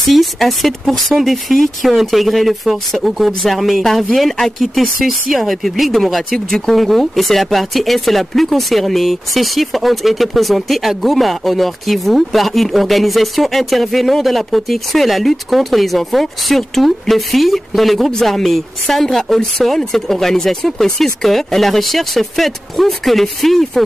6 à 7% des filles qui ont intégré les forces aux groupes armés parviennent à quitter ceux-ci en République démocratique du Congo et c'est la partie est la plus concernée. Ces chiffres ont été présentés à Goma, au Nord Kivu, par une organisation intervenant dans la protection et la lutte contre les enfants, surtout les filles dans les groupes armés. Sandra Olson cette organisation précise que la recherche faite prouve que les filles font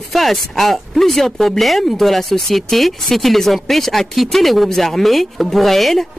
face à plusieurs problèmes dans la société, ce qui les empêche à quitter les groupes armés.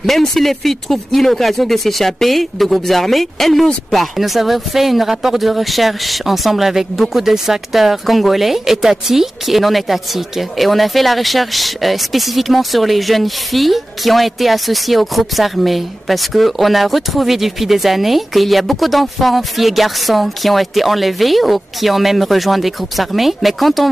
Même si les filles trouvent une occasion de s'échapper de groupes armés, elles n'osent pas. Nous avons fait un rapport de recherche ensemble avec beaucoup de acteurs congolais, étatiques et non étatiques. Et on a fait la recherche euh, spécifiquement sur les jeunes filles qui ont été associées aux groupes armés. Parce qu'on a retrouvé depuis des années qu'il y a beaucoup d'enfants, filles et garçons qui ont été enlevés ou qui ont même rejoint des groupes armés. Mais quand on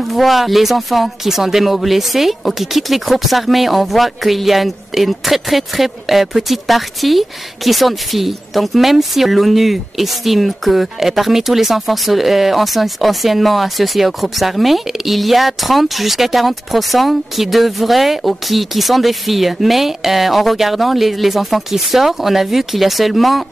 voit les enfants qui sont démobilisés ou qui quittent les groupes armés, on voit qu'il y a une, une très très très euh, petite partie qui sont filles. Donc même si l'ONU estime que euh, parmi tous les enfants euh, anciennement associés aux groupes armés, il y a 30 jusqu'à 40% qui devraient ou qui, sont des filles. Mais en regardant les, les, enfants qui sortent, on a vu qu'il y a seulement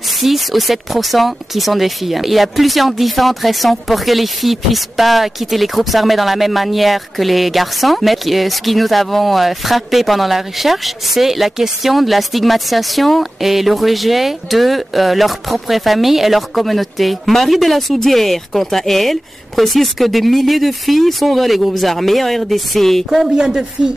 6 ou 7% qui sont des filles. Il y a plusieurs différentes raisons pour que les filles puissent pas quitter les groupes armés dans la même manière que les garçons. Mais ce qui nous avons frappé pendant la recherche, c'est la question de la stigmatisation et le rejet de euh, leur propre famille et leur communauté. Marie de la Soudière, quant à elle, précise que des milliers de filles sont dans les groupes armés en RDC. Combien de filles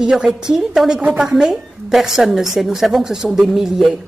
y aurait-il dans les groupes armés? Personne ne sait. Nous savons que ce sont des milliers.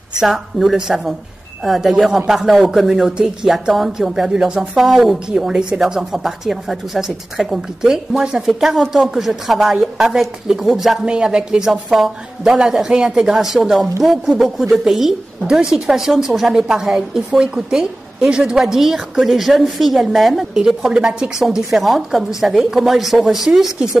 Ça, nous le savons. Euh, d'ailleurs, en parlant aux communautés qui attendent, qui ont perdu leurs enfants ou qui ont laissé leurs enfants partir, enfin tout ça, c'était très compliqué. Moi, ça fait 40 ans que je travaille avec les groupes armés, avec les enfants, dans la réintégration dans beaucoup, beaucoup de pays. Deux situations ne sont jamais pareilles. Il faut écouter. Et je dois dire que les jeunes filles elles-mêmes, et les problématiques sont différentes, comme vous savez, comment elles sont reçues, ce qui s'est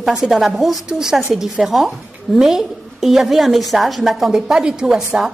passé dans la brousse, tout ça c'est différent. Mais il y avait un message, je ne m'attendais pas du tout à ça,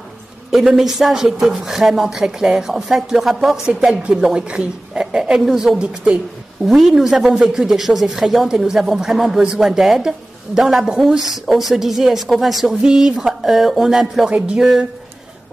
et le message était vraiment très clair. En fait, le rapport, c'est elles qui l'ont écrit. Elles nous ont dicté. Oui, nous avons vécu des choses effrayantes et nous avons vraiment besoin d'aide. Dans la brousse, on se disait, est-ce qu'on va survivre? Euh, On implorait Dieu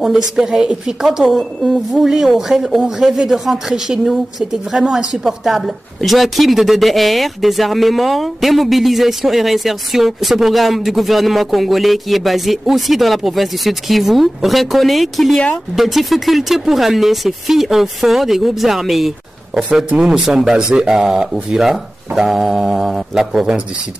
on espérait. Et puis quand on, voulait, on rêvait, de rentrer chez nous, c'était vraiment insupportable. Joachim de DDR, désarmement, démobilisation et réinsertion, ce programme du gouvernement congolais qui est basé aussi dans la province du Sud Kivu, reconnaît qu'il y a des difficultés pour amener ces filles enfants des groupes armés. En fait, nous nous sommes basés à Ouvira, dans la province du Sud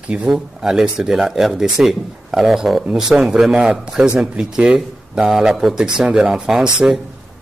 Kivu, à l'est de la RDC. Alors, euh, nous sommes vraiment très impliqués dans la protection de l'enfance,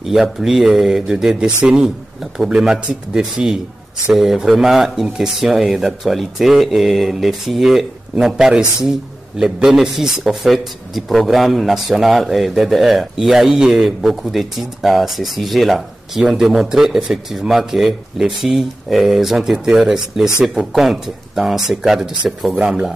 il y a plus de deux décennies. La problématique des filles, c'est vraiment une question d'actualité et les filles n'ont pas reçu les bénéfices au fait du programme national DDR. Il y a eu beaucoup d'études à ce sujet-là qui ont démontré effectivement que les filles ont été laissées pour compte dans ce cadre de ce programme-là.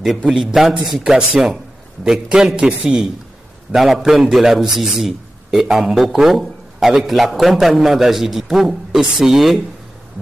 Depuis l'identification de quelques filles dans la plaine de la Ruzizi et en Mboko avec l'accompagnement d'Agidi pour essayer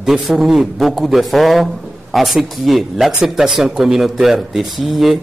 de fournir beaucoup d'efforts en ce qui est l'acceptation communautaire des filles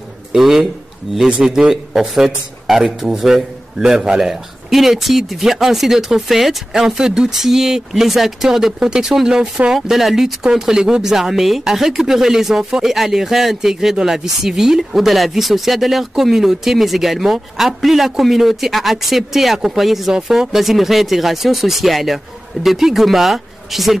et les aider au fait à retrouver leur valeur. Une étude vient ainsi d'être faite afin d'outiller les acteurs de protection de l'enfant dans la lutte contre les groupes armés, à récupérer les enfants et à les réintégrer dans la vie civile ou dans la vie sociale de leur communauté, mais également appeler la communauté à accepter et accompagner ces enfants dans une réintégration sociale. Depuis Goma, Gisèle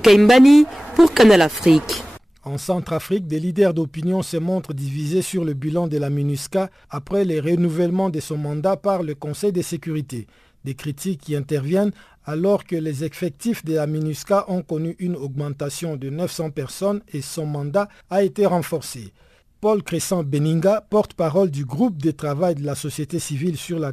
Kaimbani pour Canal Afrique. En Centrafrique, des leaders d'opinion se montrent divisés sur le bilan de la MINUSCA après les renouvellements de son mandat par le Conseil de sécurité. Des critiques qui interviennent alors que les effectifs de la MINUSCA ont connu une augmentation de 900 personnes et son mandat a été renforcé. Paul Crescent Beninga, porte-parole du groupe de travail de la société civile sur la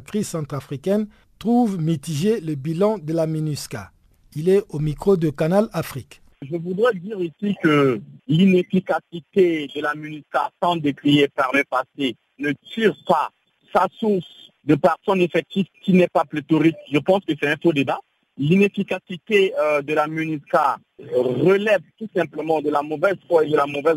crise centrafricaine, trouve mitigé le bilan de la MINUSCA. Il est au micro de Canal Afrique. Je voudrais dire ici que l'inefficacité de la MINUSCA sans décrier par le passé ne tire pas sa source de par son effectif qui n'est pas pléthorique. Je pense que c'est un faux débat. L'inefficacité euh, de la MINUSCA relève tout simplement de la mauvaise foi et de la mauvaise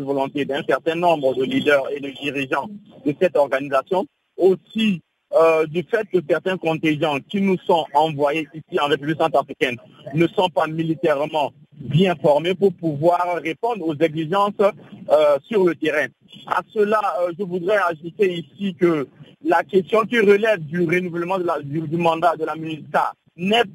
volonté d'un certain nombre de leaders et de dirigeants de cette organisation. Aussi euh, du fait que certains contingents qui nous sont envoyés ici en République centrafricaine ne sont pas militairement bien formés pour pouvoir répondre aux exigences euh, sur le terrain. À cela, je voudrais ajouter ici que la question qui relève du renouvellement du, mandat de la MINUSCA n'est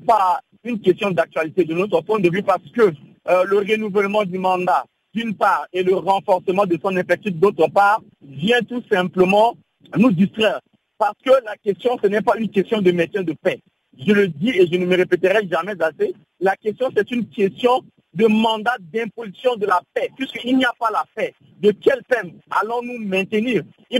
pas une question d'actualité de notre point de vue parce que euh, le renouvellement du mandat, d'une part, et le renforcement de son effectif, d'autre part, vient tout simplement nous distraire. Parce que la question, ce n'est pas une question de maintien de paix. Je le dis et je ne me répéterai jamais assez. La question, c'est une question de mandat d'imposition de la paix. Puisqu'il n'y a pas la paix, de quelle paix allons-nous maintenir? Il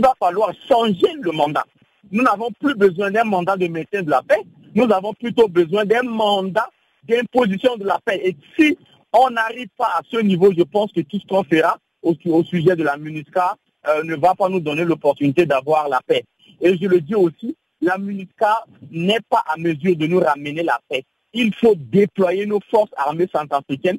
va falloir changer le mandat. Nous n'avons plus besoin d'un mandat de maintien de la paix, nous avons plutôt besoin d'un mandat d'imposition de la paix. Et si on n'arrive pas à ce niveau, je pense que tout ce qu'on fera au, sujet de la MINUSCA euh, ne va pas nous donner l'opportunité d'avoir la paix. Et je le dis aussi, la MINUSCA n'est pas à mesure de nous ramener la paix. Il faut déployer nos forces armées centrafricaines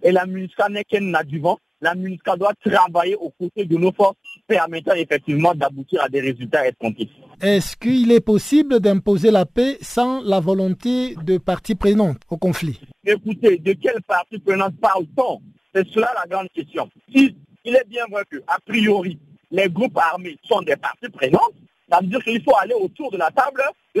et la MINUSCA n'est qu'un adjuvant. La MINUSCA doit travailler aux côtés de nos forces permettant effectivement d'aboutir à des résultats escomptés. Est-ce qu'il est possible d'imposer la paix sans la volonté de parties prenantes au conflit? Écoutez, de quelle partie prenante parle-t-on? C'est cela la grande question. Si il est bien vrai que, a priori, les groupes armés sont des parties prenantes, ça veut dire qu'il faut aller autour de la table de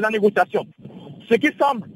la négociation. Ce qui semble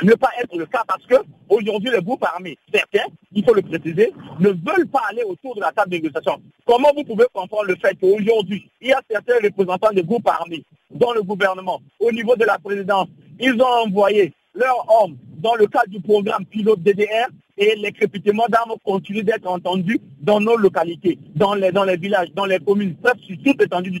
ne pas être le cas parce que aujourd'hui les groupes armés, certains, il faut le préciser, ne veulent pas aller autour de la table de négociation. Comment vous pouvez comprendre le fait qu'aujourd'hui, il y a certains représentants des groupes armés dans le gouvernement, au niveau de la présidence, ils ont envoyé leurs hommes dans le cadre du programme pilote DDR et les crépitements d'armes continuent d'être entendus dans nos localités, dans les, villages, dans les communes, sur toute l'étendue du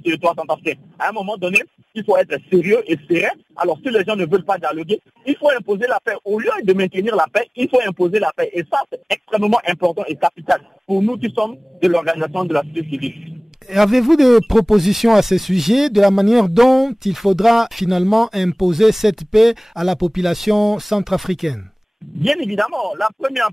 territoire centrafricain. À un moment donné, il faut être sérieux et serein. Alors si les gens ne veulent pas dialoguer, il faut imposer la paix. Au lieu de maintenir la paix, il faut imposer la paix. Et ça, c'est extrêmement important et capital pour nous qui sommes de l'organisation de la société civile. Avez-vous des propositions à ce sujet de la manière dont il faudra finalement imposer cette paix à la population centrafricaine? Bien évidemment, la première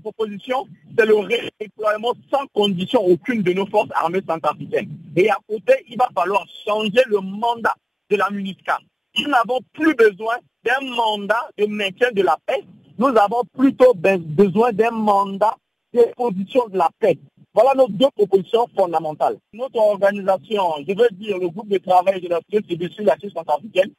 proposition, c'est le redéploiement sans condition aucune de nos forces armées centrafricaines. Et à côté, il va falloir changer le mandat de la MINUSCA. Nous n'avons plus besoin d'un mandat de maintien de la paix, nous avons plutôt besoin d'un mandat d'imposition de la paix. Voilà nos deux propositions fondamentales. Notre organisation, je veux dire le groupe de travail de la société civile sur la centrafricaine,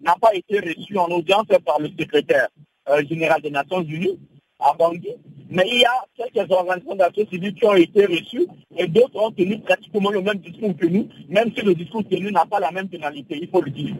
n'a pas été reçu en audience par le secrétaire euh, général des Nations Unies à Bangui. Mais il y a quelques organisations de la société civile qui ont été reçues et d'autres ont tenu pratiquement le même discours que nous, même si le discours tenu n'a pas la même finalité, il faut le dire.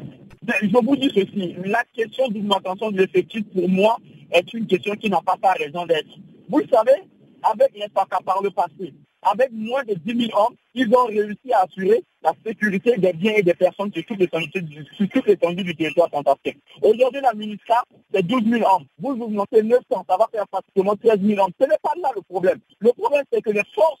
Je vous dis ceci, la question d'augmentation de l'effectif pour moi est une question qui n'a pas sa raison d'être. Vous le savez, avec les FACA par le passé, avec moins de 10 000 hommes, ils ont réussi à assurer la sécurité des biens et des personnes sur toute l'étendue du territoire centrafricain. Aujourd'hui, la MINUSCA, c'est 12 000 hommes. Vous vous montez 900, ça va faire pratiquement 13 000 hommes. Ce n'est pas là le problème. Le problème, c'est que les forces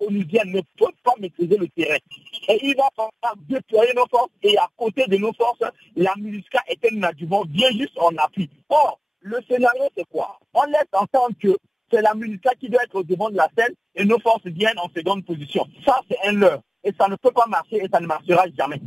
onusiennes ne peuvent pas maîtriser le terrain. Et il va falloir déployer nos forces. Et à côté de nos forces, la MINUSCA est un adjuvant bien juste en appui. Or, le scénario, c'est quoi? On laisse entendre que c'est la MINUSCA qui doit être au devant de la scène et nos forces viennent en seconde position. Ça, c'est un leurre. Et ça ne peut pas marcher et ça ne marchera jamais.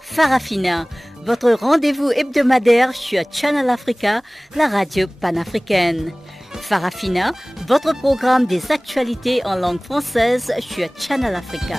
Farafina, votre rendez-vous hebdomadaire sur Channel Africa, la radio panafricaine. Farafina, votre programme des actualités en langue française sur Channel Africa.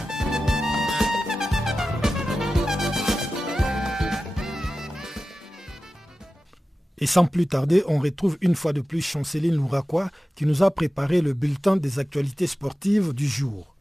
Et sans plus tarder, on retrouve une fois de plus Chanceline Louraquois qui nous a préparé le bulletin des actualités sportives du jour.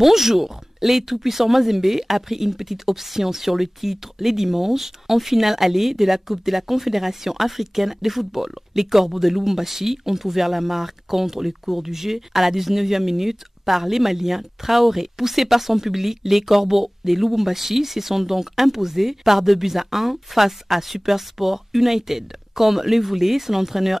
Bonjour. Les tout-puissants Mazembe a pris une petite option sur le titre les dimanches en finale allée de la Coupe de la Confédération africaine de football. Les Corbeaux de Lubumbashi ont ouvert la marque contre le cours du jeu à la 19e minute par les Maliens Traoré. Poussés par son public, les Corbeaux des Lubumbashi se sont donc imposés par 2 buts à 1 face à Supersport United. Comme le voulait son entraîneur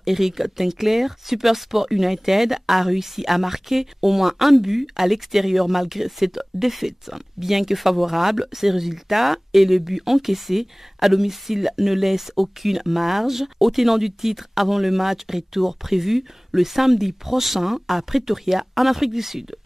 Eric Tenkler, Supersport United a réussi à marquer au moins un but à l'extérieur malgré cette défaite. Bien que favorable, ces résultats et le but encaissé à domicile ne laissent aucune marge au tenant du titre avant le match retour prévu le samedi prochain à Pretoria en Afrique du Sud.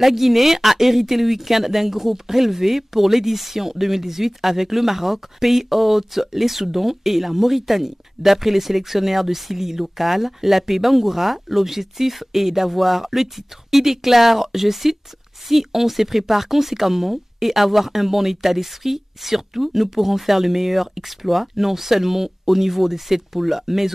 La Guinée a hérité le week-end d'un groupe relevé pour l'édition 2018 avec le Maroc, pays hôte, les Soudans et la Mauritanie. D'après les sélectionnaires de Sili local, la paix Bangoura, l'objectif est d'avoir le titre. Il déclare, je cite, si on se prépare conséquemment, et avoir un bon état d'esprit. Surtout, nous pourrons faire le meilleur exploit, non seulement au niveau de cette poule, mais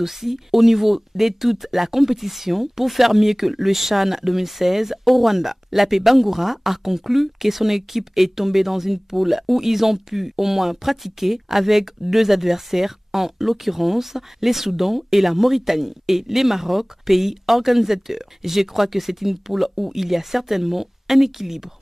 aussi au niveau de toute la compétition pour faire mieux que le Chan 2016 au Rwanda. La Bangura a conclu que son équipe est tombée dans une poule où ils ont pu au moins pratiquer avec deux adversaires en l'occurrence les Soudans et la Mauritanie, et les Maroc, pays organisateurs. Je crois que c'est une poule où il y a certainement un équilibre.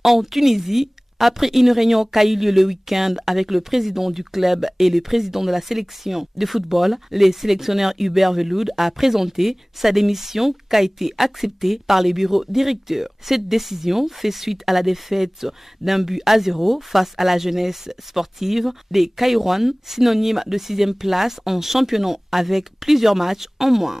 En Tunisie, après une réunion qui a eu lieu le week-end avec le président du club et le président de la sélection de football, le sélectionneur Hubert Veloud a présenté sa démission qui a été acceptée par les bureaux directeurs. Cette décision fait suite à la défaite d'un but à zéro face à la jeunesse sportive des Kairouan, synonyme de sixième place en championnat avec plusieurs matchs en moins.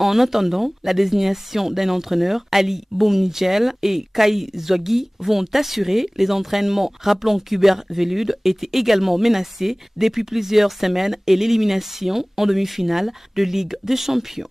En attendant la désignation d'un entraîneur, Ali Boumnigel et Kai Zouagui vont assurer les entraînements. Rappelons qu'Hubert Velud était également menacé depuis plusieurs semaines et l'élimination en demi-finale de Ligue des Champions.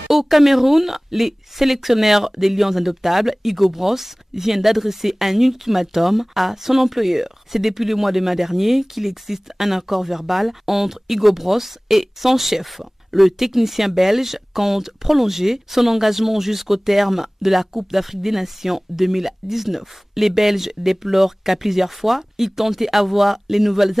Au Cameroun, les sélectionnaires des Lions Adoptables, Hugo Bros, viennent d'adresser un ultimatum à son employeur. C'est depuis le mois de mai dernier qu'il existe un accord verbal entre Hugo Bros et son chef. Le technicien belge compte prolonger son engagement jusqu'au terme de la Coupe d'Afrique des Nations 2019. Les Belges déplorent qu'à plusieurs fois, il tentait avoir les nouvelles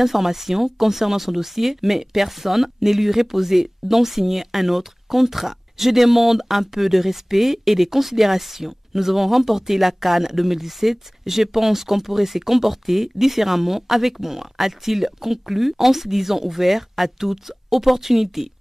informations concernant son dossier, mais personne ne lui reposé d'en signer un autre contrat. Je demande un peu de respect et des considérations. Nous avons remporté la Cannes 2017. Je pense qu'on pourrait se comporter différemment avec moi, a-t-il conclu en se disant ouvert à toute opportunité.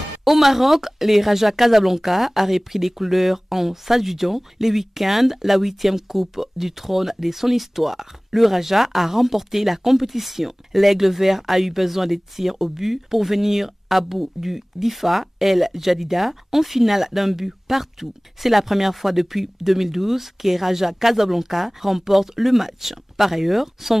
Au Maroc, les Raja Casablanca a repris des couleurs en s'adjudant les week-ends la huitième coupe du trône de son histoire. Le Raja a remporté la compétition. L'aigle vert a eu besoin de tirs au but pour venir à bout du Difa El Jadida en finale d'un but partout. C'est la première fois depuis 2012 que Raja Casablanca remporte le match. Par ailleurs, son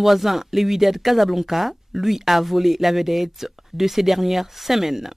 voisin, le Wydad Casablanca, lui a volé la vedette de ces dernières semaines.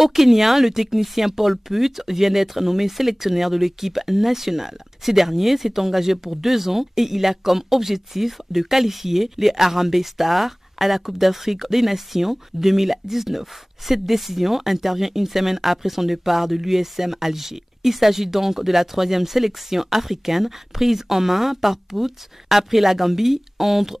Au Kenya, le technicien Paul Put vient d'être nommé sélectionneur de l'équipe nationale. Ce dernier s'est engagé pour deux ans et il a comme objectif de qualifier les Harambee Stars à la Coupe d'Afrique des Nations 2019. Cette décision intervient une semaine après son départ de l'USM Alger. Il s'agit donc de la troisième sélection africaine prise en main par Pout après la Gambie entre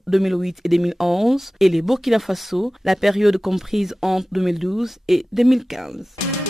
2008 et 2011 et les Burkina Faso, la période comprise entre 2012 et 2015.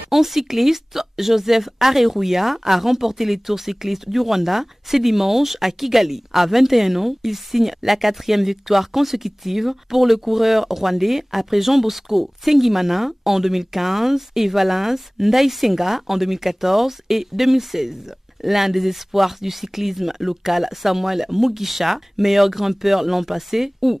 Cycliste, Joseph Areruya a remporté les tours cyclistes du Rwanda ce dimanche à Kigali. À 21 ans, il signe la quatrième victoire consécutive pour le coureur rwandais après Jean Bosco Sengimana en 2015 et Valence Ndaisenga en 2014 et 2016 l'un des espoirs du cyclisme local Samuel Mugisha, meilleur grimpeur l'an passé, ou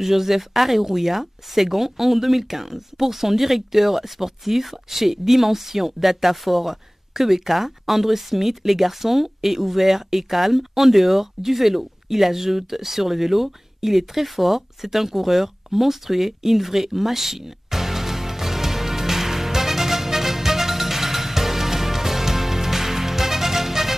Joseph Areruya, second en 2015. Pour son directeur sportif chez Dimension Datafor Quebeca, Andrew Smith, les garçons, est ouvert et calme en dehors du vélo. Il ajoute sur le vélo, il est très fort, c'est un coureur monstrueux, une vraie machine.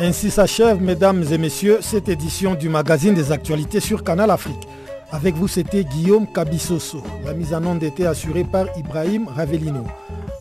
Ainsi s'achève, mesdames et messieurs, cette édition du magazine des actualités sur Canal Afrique. Avec vous, c'était Guillaume Cabissoso. La mise en onde était assurée par Ibrahim Ravelino.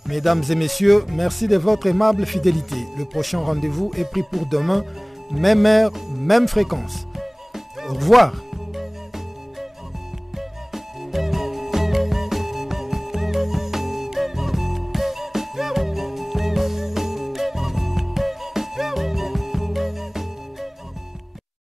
Mesdames et messieurs, merci de votre aimable fidélité. Le prochain rendez-vous est pris pour demain, même heure, même fréquence. Au revoir.